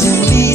ခြင်းဒီ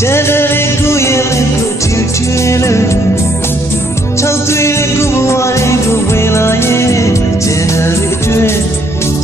ကျန်တဲ့ကိုရဲ့လက်ကိုတူတူလို့ချောက်သွေးတဲ့ကိုဘဝရဲ့ကိုဝင်လာရဲ့ကျန်တဲ့အတွက်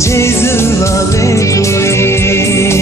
ခြေစူးပါပဲကို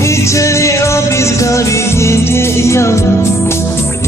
ဒီချင်ရပြီးစကားပြီးရင်တဲ့အရာ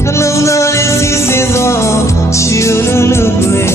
နှလုံးသားရဲ့စီးဆင်းသောချီလုံးလုံးတွေ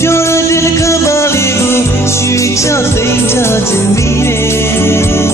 ပြောရတဲ့ခါပါလေးကိုရွှေချသိမ့်ချခြင်းမိတယ်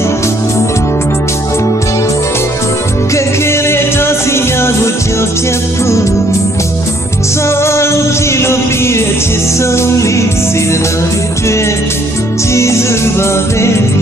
ခက်ခဲတဲ့တစီယာကိုကြောက်ပြတ်ဖို့ဆောင်းကြည့်လို့ပြီးတဲ့ချစ်ဆုံးလေးစေတနာတွေကျေးဇူးပါပဲ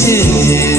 ပဲ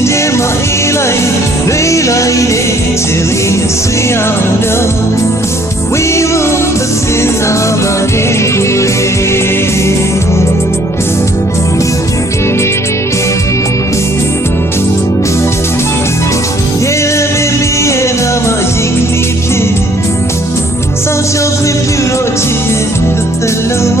က်ခွင့်ပြုတော့ချစ်ရဲ့တစ်သက်လုံးမ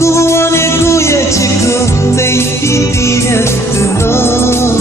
ကိုဘဝနဲ့ကိုရဲ့ချစ်ကိုသိပြီးတည်တဲ့သူတော့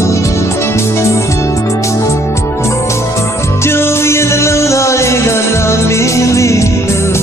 ကျိုးရဲ့နှလုံးသားတွေကလာမင်းလေးလို့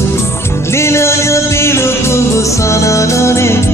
လေးလာရပြီလို့ကိုကိုစာနာတော့နဲ့ကျန်တဲ့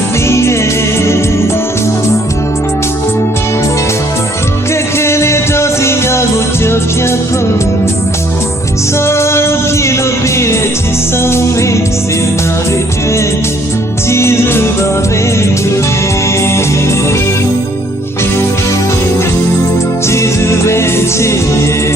ရဲ့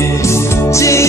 ချစ်